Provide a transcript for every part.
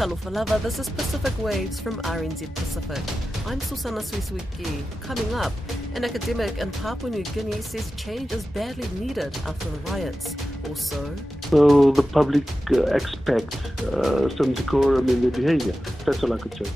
This is Pacific Waves from RNZ Pacific. I'm Susana Suisuiki. Coming up, an academic in Papua New Guinea says change is badly needed after the riots. Also, So the public uh, expect uh, some decorum in their behaviour. That's all I could say.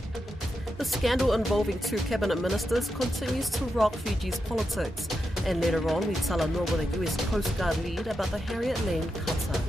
the scandal involving two cabinet ministers continues to rock Fiji's politics. And later on, we tell a Northern US Coast Guard lead about the Harriet Lane cutter.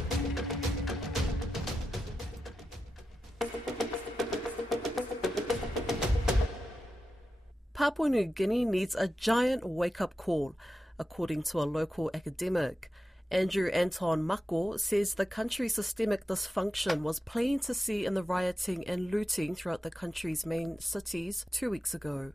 Papua New Guinea needs a giant wake up call, according to a local academic. Andrew Anton Mako says the country's systemic dysfunction was plain to see in the rioting and looting throughout the country's main cities two weeks ago.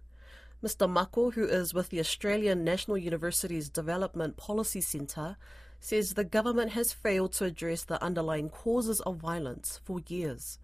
Mr. Mako, who is with the Australian National University's Development Policy Centre, says the government has failed to address the underlying causes of violence for years.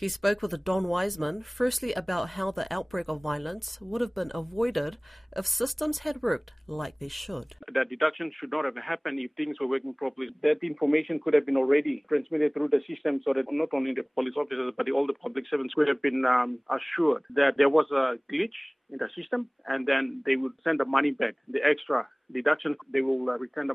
He spoke with Don Wiseman firstly about how the outbreak of violence would have been avoided if systems had worked like they should. that deduction should not have happened if things were working properly. That information could have been already transmitted through the system so that not only the police officers but all the public servants could have been um, assured that there was a glitch in the system and then they would send the money back. The extra deduction, they will uh, return the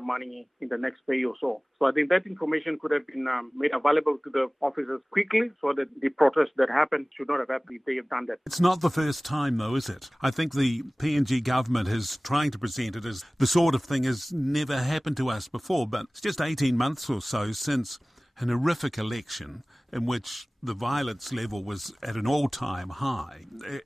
money in the next pay or so. So I think that information could have been um, made available to the officers quickly so that the protest that happened should not have happened if they have done that. It's not the first time, though, is it? I think the PNG government is trying to present it as the sort of thing has never happened to us before, but it's just 18 months or so since an horrific election in which the violence level was at an all time high.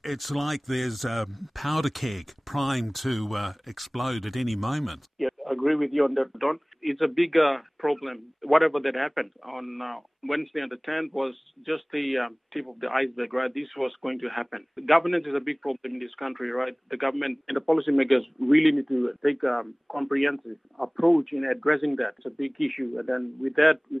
It's like there's a powder keg primed to uh, explode at any moment. Yeah, agree with you on that, Don. It's a bigger problem. Whatever that happened on uh, Wednesday and the 10th was just the um, tip of the iceberg, right? This was going to happen. Governance is a big problem in this country, right? The government and the policymakers really need to take a um, comprehensive approach in addressing that. It's a big issue. And then with that, we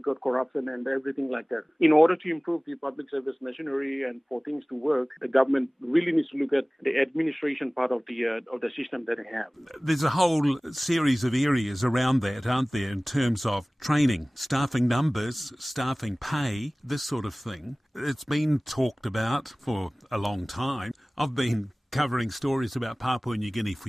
got corruption and everything like that. In order to improve the public service machinery and for things to work, the government really needs to look at the administration part of the uh, of the system that they have. There's a whole series of areas around that, aren't there, in terms of training, staffing numbers, staffing pay, this sort of thing. It's been talked about for a long time. I've been covering stories about Papua New Guinea for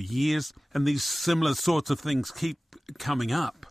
years, and these similar sorts of things keep coming up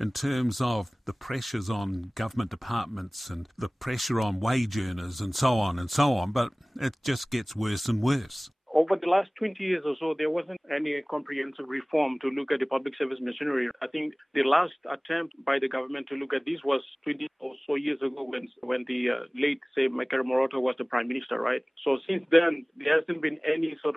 in terms of the pressures on government departments and the pressure on wage earners and so on and so on, but it just gets worse and worse. Over the last 20 years or so, there wasn't any comprehensive reform to look at the public service machinery. I think the last attempt by the government to look at this was 20 or so years ago when when the uh, late, say, Mekere Morauta was the prime minister, right? So since then, there hasn't been any sort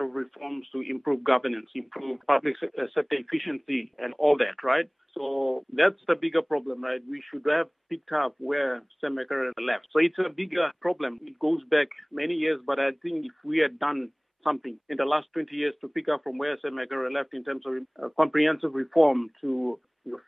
of reforms to improve governance, improve public uh, sector efficiency, and all that, right? So that's the bigger problem, right? We should have picked up where Sam Mekere left. So it's a bigger problem. It goes back many years, but I think if we had done something in the last 20 years to pick up from where Sam Mekere left in terms of uh, comprehensive reform to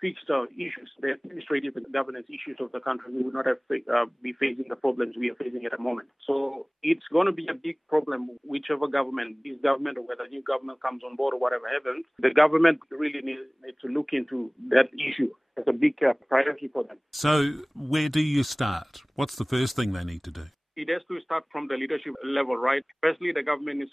fix the issues, the administrative and governance issues of the country, we would not have uh, be facing the problems we are facing at the moment. So it's going to be a big problem, whichever government, this government or whether a new government comes on board or whatever happens. The government really needs, needs to look into that issue as a big uh, priority for them. So, where do you start? What's the first thing they need to do? It has to start from the leadership level, right? Firstly, the government needs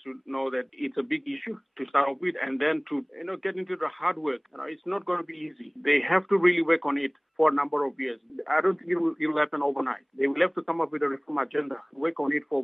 to know that it's a big issue to start with, and then to you know get into the hard work. You know, it's not going to be easy. They have to really work on it for a number of years. I don't think it will, it will happen overnight. They will have to come up with a reform agenda, work on it for,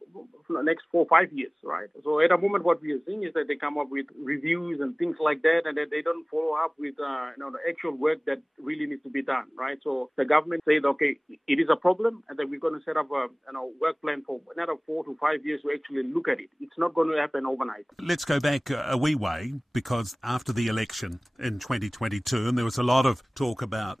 for the next four or five years, right? So at the moment, what we are seeing is that they come up with reviews and things like that, and that they don't follow up with uh, you know the actual work that really needs to be done, right? So the government said, okay, it is a problem, and then we're going to set up a you know work plan for another four to five years to actually look at it. It's not going to happen overnight. Let's go back a wee way because after the election in 2022, and there was a lot of talk about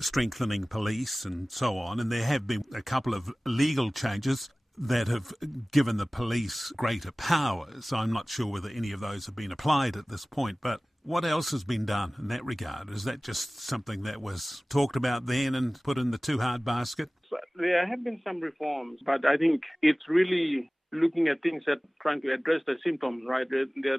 strengthening police and so on, and there have been a couple of legal changes that have given the police greater powers. I'm not sure whether any of those have been applied at this point, but what else has been done in that regard? Is that just something that was talked about then and put in the too hard basket? There have been some reforms, but I think it's really looking at things that trying to address the symptoms, right? They're, they're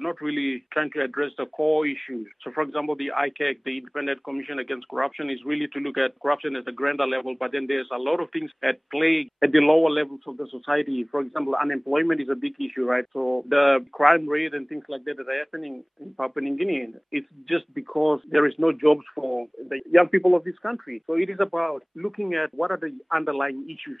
not really trying to address the core issues. So, for example, the ICAC, the Independent Commission Against Corruption, is really to look at corruption at the grander level, but then there's a lot of things at play at the lower levels of the society. For example, unemployment is a big issue, right? So the crime rate and things like that that are happening in Papua New Guinea, it's just because there is no jobs for the young people of this country. So it is about looking at what are the underlying issues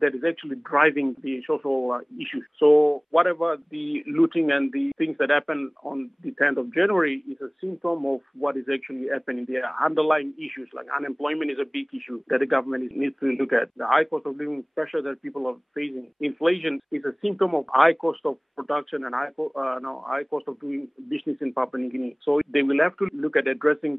that is actually driving the social uh, issues. So whatever the looting and the things that happened on the 10th of January is a symptom of what is actually happening. There are underlying issues like unemployment is a big issue that the government needs to look at. The high cost of living pressure that people are facing. Inflation is a symptom of high cost of production and high, co- uh, no, high cost of doing business in Papua New Guinea. So they will have to look at addressing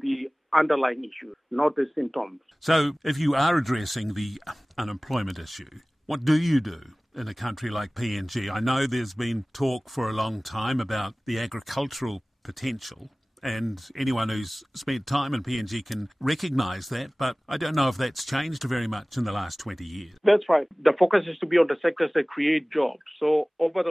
the underlying issues, not the symptoms. So if you are addressing the unemployment issue, what do you do? In a country like PNG. I know there's been talk for a long time about the agricultural potential and anyone who's spent time in PNG can recognise that, but I don't know if that's changed very much in the last 20 years. That's right. The focus is to be on the sectors that create jobs. So over the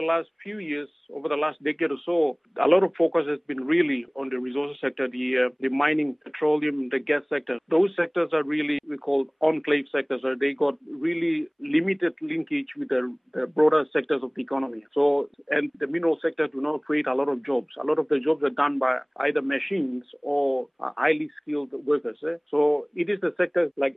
last few years, over the last decade or so, a lot of focus has been really on the resources sector, the uh, the mining, petroleum, the gas sector. Those sectors are really we call enclave sectors, or they got really limited linkage with the, the broader sectors of the economy. So and the mineral sector do not create a lot of jobs. A lot of the jobs are done by either machines or uh, highly skilled workers. Eh? So it is the sectors like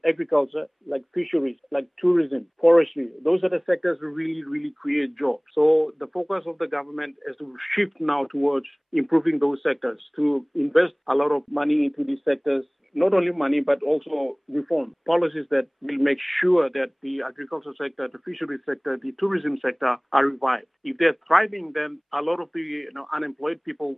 agriculture, like fisheries, like tourism, forestry. Those are the sectors that really, really create jobs. So the focus of the government is to shift now towards improving those sectors, to invest a lot of money into these sectors not only money but also reform policies that will make sure that the agricultural sector, the fisheries sector, the tourism sector are revived. If they're thriving, then a lot of the you know, unemployed people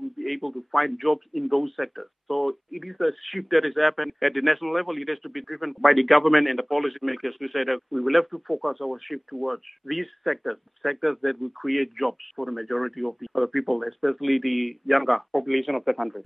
will be able to find jobs in those sectors. So it is a shift that has happened at the national level. It has to be driven by the government and the policymakers to say that we will have to focus our shift towards these sectors, sectors that will create jobs for the majority of the people, especially the younger population of the country.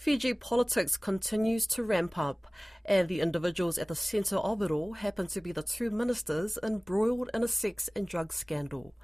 Fiji politics continues to ramp up, and the individuals at the centre of it all happen to be the two ministers embroiled in a sex and drug scandal.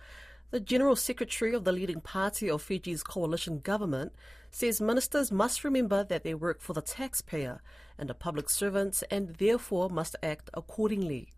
The General Secretary of the leading party of Fiji's coalition government says ministers must remember that they work for the taxpayer and are public servants and therefore must act accordingly.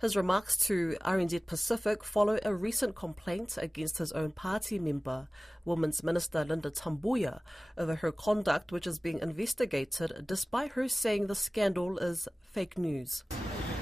His remarks to RNZ Pacific follow a recent complaint against his own party member, Women's Minister Linda Tabuya, over her conduct, which is being investigated, despite her saying the scandal is fake news.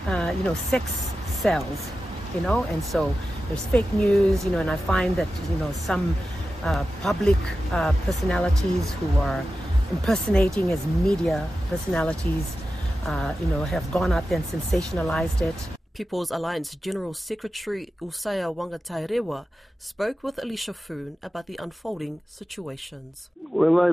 Uh, you know, sex sells, you know, and so there's fake news, you know, and I find that, you know, some uh, public uh, personalities who are impersonating as media personalities, uh, you know, have gone out there and sensationalized it. People's Alliance General Secretary Usaia Waqatairewa spoke with Alicia Foon about the unfolding situations. Well, I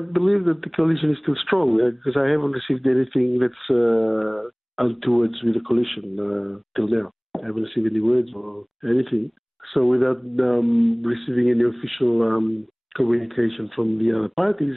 believe that the coalition is still strong because I haven't received anything that's uh, untowards with the coalition uh, till now. I haven't received any words or anything. So without um, receiving any official um, communication from the other parties,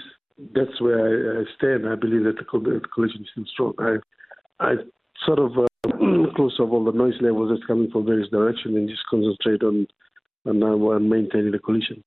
that's where I, I stand. I believe that the coalition is still strong. I, I sort of uh, close of all the noise levels that's coming from various directions and just concentrate on on, uh, on maintaining the coalition.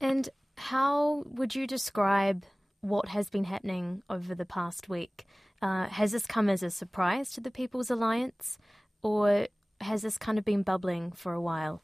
And how would you describe what has been happening over the past week? Uh, has this come as a surprise to the People's Alliance, or has this kind of been bubbling for a while?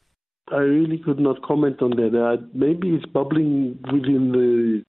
I really could not comment on that. Uh, maybe it's bubbling within the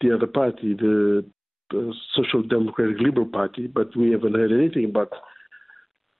the other party, the, the Social Democratic Liberal Party, but we haven't heard anything about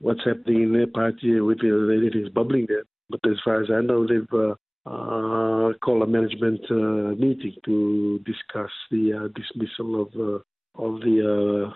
what's happening in party with anything's bubbling there. But as far as I know, they've uh, uh, called a management uh, meeting to discuss the uh, dismissal of uh, of the uh,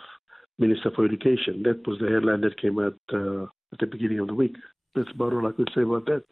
Minister for Education. That was the headline that came out at the beginning of the week. That's about all I could say about that.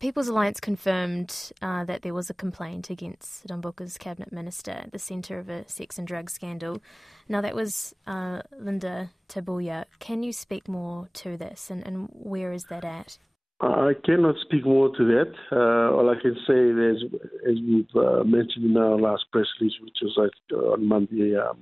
People's Alliance confirmed uh, that there was a complaint against Rabuka's cabinet minister at the centre of a sex and drug scandal. Now, that was uh, Linda Tabuya. Can you speak more to this and, and where is that at? I cannot speak more to that. Uh, all I can say is, as we've uh, mentioned in our last press release, which was uh, on Monday um,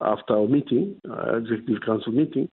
after our meeting, uh, executive council meeting,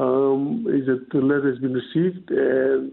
um, is that the letter has been received and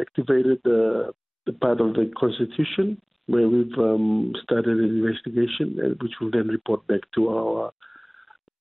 activated the, the part of the Constitution where we've um, started an investigation, which will then report back to our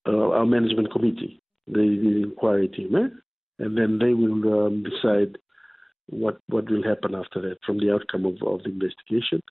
uh, our management committee, the, the inquiry team, eh? and then they will um, decide what what will happen after that from the outcome of, of the investigation.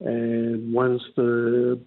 And once the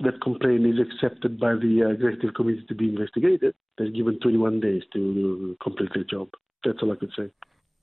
that complaint is accepted by the uh, executive committee to be investigated, they're given 21 days to complete their job. That's all I could say.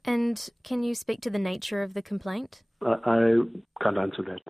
And can you speak to the nature of the complaint? I, I can't answer that.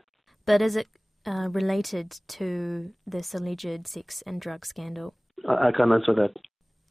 But is it uh, related to this alleged sex and drug scandal? I, I can't answer that.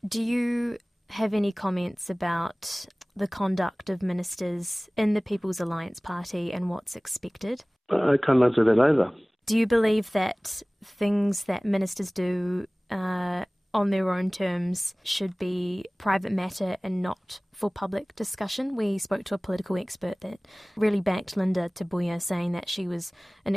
Do you have any comments about the conduct of ministers in the People's Alliance Party and what's expected? I can't answer that either. Do you believe that things that ministers do uh, on their own terms should be private matter and not for public discussion. We spoke to a political expert that really backed Linda Tabuya, saying that she was an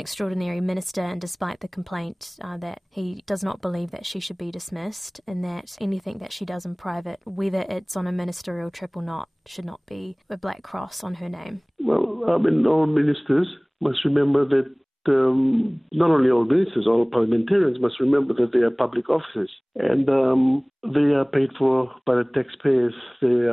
extraordinary minister, and despite the complaint, uh, that he does not believe that she should be dismissed, and that anything that she does in private, whether it's on a ministerial trip or not, should not be a black cross on her name. Well, I mean, all ministers must remember that um, not only all ministers, all parliamentarians must remember that they are public officers and um, they are paid for by the taxpayers. Their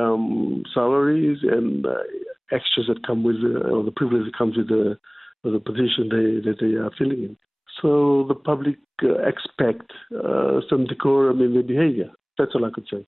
um, salaries and uh, extras that come with, the, or the privilege that comes with the, with the position they, that they are filling in. So the public uh, expect uh, some decorum in their behaviour. That's all I could say.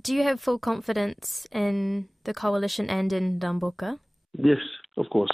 Do you have full confidence in the coalition and in Rabuka? Yes, of course.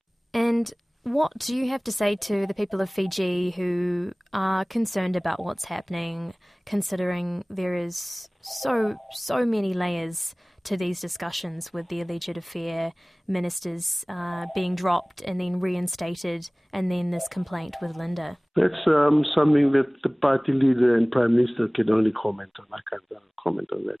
And what do you have to say to the people of Fiji who are concerned about what's happening, considering there is so so many layers to these discussions with the alleged affair, ministers uh, being dropped and then reinstated, and then this complaint with Linda? That's um, something that the party leader and prime minister can only comment on. I can't comment on that.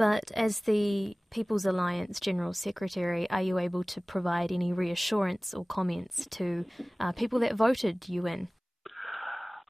But as the People's Alliance General Secretary, are you able to provide any reassurance or comments to uh, people that voted you in?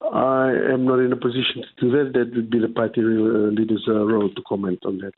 I am not in a position to do that. That would be the party uh, leader's uh, role to comment on that.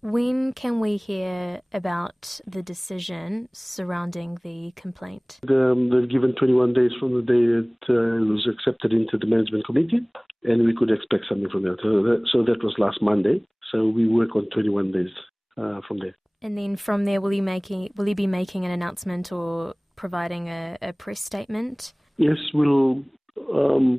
When can we hear about the decision surrounding the complaint? The, um, they've given 21 days from the day it uh, was accepted into the management committee, and we could expect something from that. So that, so that was last Monday. So we work on 21 days uh, from there. And then from there, will you making will you be making an announcement or providing a, a press statement? Yes, we'll um,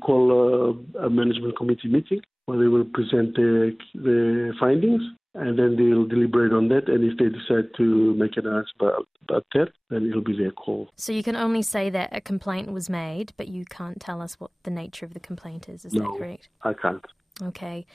call a, a, management committee meeting where they will present their, their findings and then they'll deliberate on that. And if they decide to make an announcement about, about that, then it'll be their call. So you can only say that a complaint was made, but you can't tell us what the nature of the complaint is. Is no, that correct? I can't. Okay.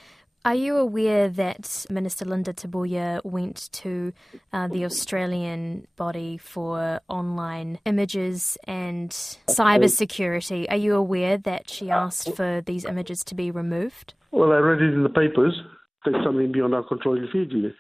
Are you aware that Minister Linda Tabuya went to uh, the Australian body for online images and cyber security? Are you aware that she asked for these images to be removed? Well, I read it in the papers. That's something beyond our control in Fiji.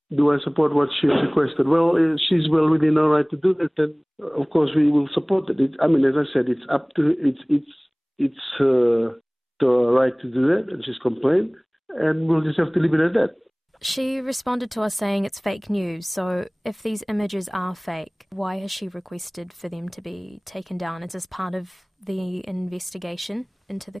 Do I support what she's requested? Well, she's well within her right to do that. Then, of course, we will support it. it I mean, as I said, it's up to it's it's it's uh, the right to do that, and she's complained and we'll just have to leave it at that. She responded to us saying it's fake news. So, if these images are fake, why has she requested for them to be taken down? Is this part of the investigation into the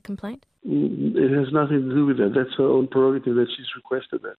complaint? Mm, it has nothing to do with that. That's her own prerogative that she's requested that.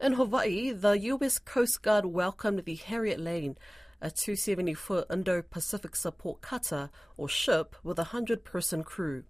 In Hawaii, the US Coast Guard welcomed the Harriet Lane, a 270 foot Indo Pacific support cutter or ship with a 100 person crew.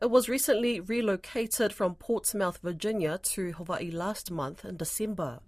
It was recently relocated from Portsmouth, Virginia to Hawaii last month in December.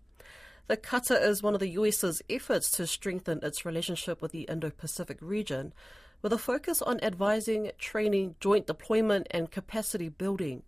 The cutter is one of the US's efforts to strengthen its relationship with the Indo Pacific region, with a focus on advising, training, joint deployment, and capacity building.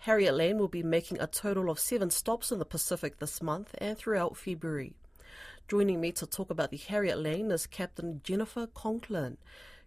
Harriet Lane will be making a total of seven stops in the Pacific this month and throughout February. Joining me to talk about the Harriet Lane is Captain Jennifer Conklin.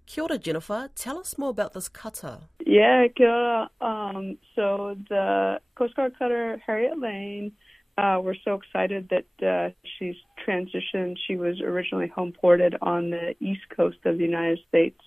Kia ora, Jennifer. Tell us more about this cutter. Yeah, kia ora. Um, so the Coast Guard cutter Harriet Lane, uh, we're so excited that uh, she's transitioned. She was originally home ported on the east coast of the United States,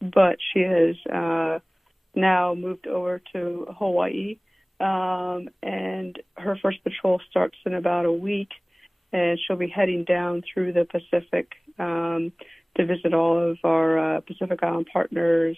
but she has uh, now moved over to Hawaii. Um, and her first patrol starts in about a week, and she'll be heading down through the Pacific um, to visit all of our uh, Pacific Island partners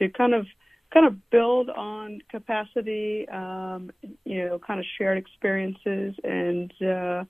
to kind of kind of build on capacity, um, you know, kind of shared experiences, and uh,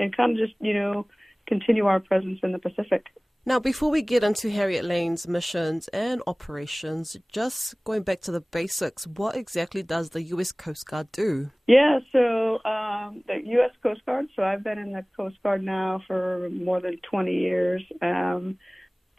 and kind of just you know continue our presence in the Pacific. Now, before we get into Harriet Lane's missions and operations, just going back to the basics, what exactly does the U.S. Coast Guard do? Yeah, so um, the U.S. Coast Guard, so I've been in the Coast Guard now for more than 20 years. Um,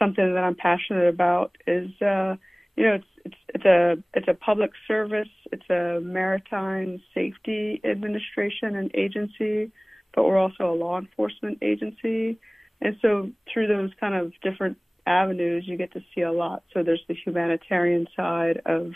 something that I'm passionate about is, uh, you know, it's, it's, it's a it's a public service, it's a maritime safety administration and agency, but we're also a law enforcement agency. And so through those kind of different avenues, you get to see a lot. So there's the humanitarian side of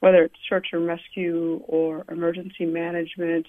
whether it's search and rescue or emergency management,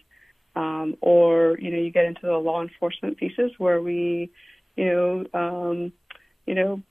um, or you know you get into the law enforcement pieces where we, you know, um, you know,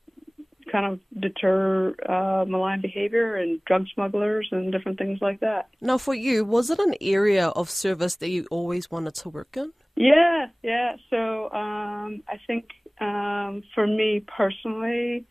kind of deter uh, malign behavior and drug smugglers and different things like that. Now, for you, was it an area of service that you always wanted to work in? Yeah, yeah. So um, I think um, for me personally,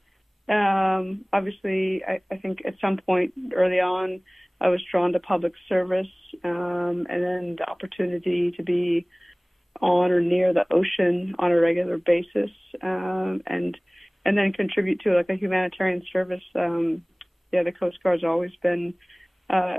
um, obviously, I, I think at some point early on, I was drawn to public service, um, and then the opportunity to be on or near the ocean on a regular basis, um, and and then contribute to like a humanitarian service. Um, yeah, the Coast Guard's always been. Uh,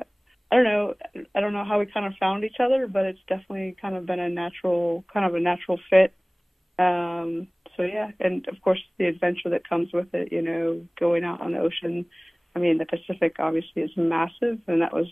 I don't know. I don't know how we kind of found each other, but it's definitely kind of been a natural, kind of a natural fit. Um, so yeah, and of course the adventure that comes with it. You know, going out on the ocean. I mean, the Pacific obviously is massive, and that was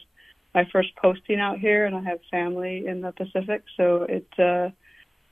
my first posting out here, and I have family in the Pacific, so it uh,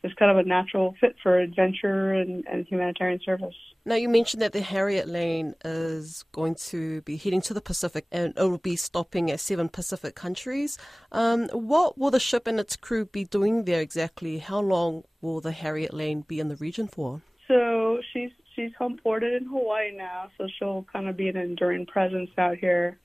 is kind of a natural fit for adventure and, and humanitarian service. Now, you mentioned that the Harriet Lane is going to be heading to the Pacific and it will be stopping at seven Pacific countries. Um, what will the ship and its crew be doing there exactly? How long will the Harriet Lane be in the region for? So she's she's home ported in Hawaii now, so she'll kind of be an enduring presence out here.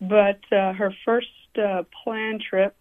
But uh, her first uh, planned trip,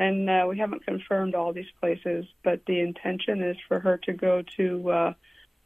and uh, we haven't confirmed all these places, but the intention is for her to go to uh,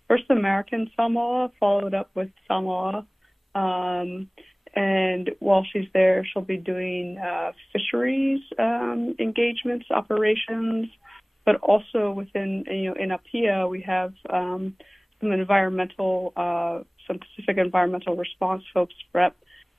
first American Samoa, followed up with Samoa. Um, and while she's there, she'll be doing uh, fisheries um, engagements, operations, but also within, you know, in APIA, we have um, some environmental, uh, some Pacific environmental response folks rep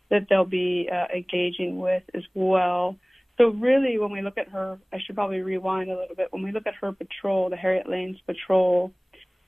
that they'll be uh, engaging with as well. So really, when we look at her, I should probably rewind a little bit. When we look at her patrol, the Harriet Lane's patrol,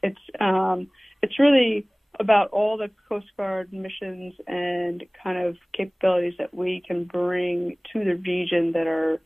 it's um, it's really about all the Coast Guard missions and kind of capabilities that we can bring to the region that are,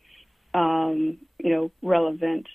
um, you know, relevant.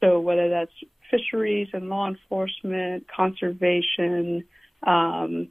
So whether that's fisheries and law enforcement, conservation, um,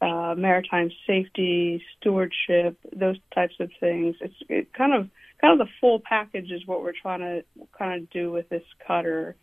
uh, maritime safety, stewardship, those types of things. It's it kind of kind of the full package is what we're trying to kind of do with this cutter.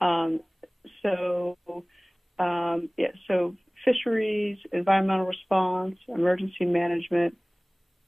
Um, so um, yeah, so fisheries, environmental response, emergency management.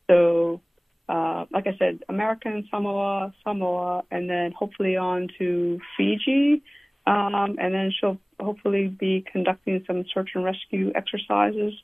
So uh, like I said, American Samoa, Samoa, and then hopefully on to Fiji. Um, and then she'll hopefully be conducting some search and rescue exercises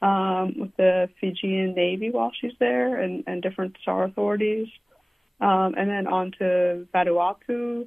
um, with the Fijian Navy while she's there and, and different SAR authorities. Um, and then on to Vanuatu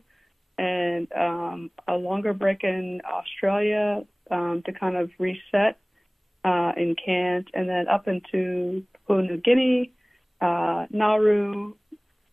and um, a longer break in Australia um, to kind of reset uh, in Cairns, and then up into Papua New Guinea, uh, Nauru,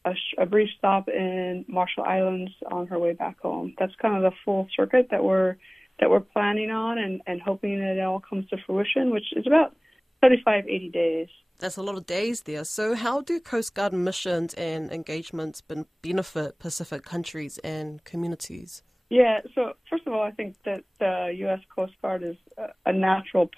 a, sh- a, brief stop in Marshall Islands on her way back home. That's kind of the full circuit that we're that we're planning on and, and hoping that it all comes to fruition, which is about 35, 80 days. That's a lot of days there. So, how do Coast Guard missions and engagements benefit Pacific countries and communities? Yeah, so first of all, I think that the U.S. Coast Guard is a natural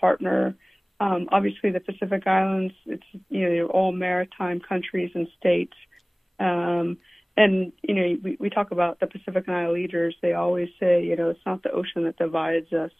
partner. Um, obviously, the Pacific Islands, it's you know all maritime countries and states, um, and you know we, we talk about the Pacific Island leaders. They always say, you know, it's not the ocean that divides us,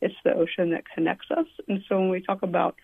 it's the ocean that connects us. And so when we talk about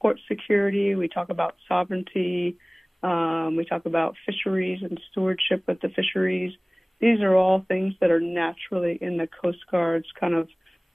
port security. We talk about sovereignty. Um, we talk about fisheries and stewardship with the fisheries. These are all things that are naturally in the Coast Guard's kind of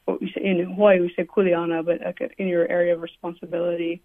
what we say in Hawaii we say kuleana, but in your area of responsibility.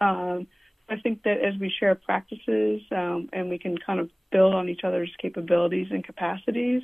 Um, I think that as we share practices um, and we can kind of build on each other's capabilities and capacities,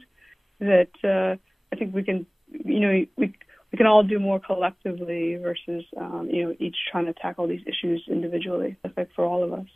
that uh, I think we can, you know, we we can all do more collectively versus, um, you know, each trying to tackle these issues individually. I think for all of us.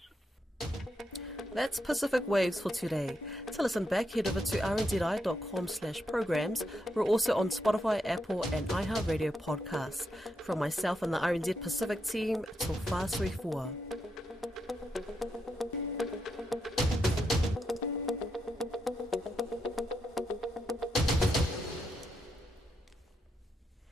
That's Pacific Waves for today. To listen back, head over to rnzi.com slash programs. We're also on Spotify, Apple and iHeartRadio podcasts. From myself and the RNZ Pacific team, Tofa Soifua.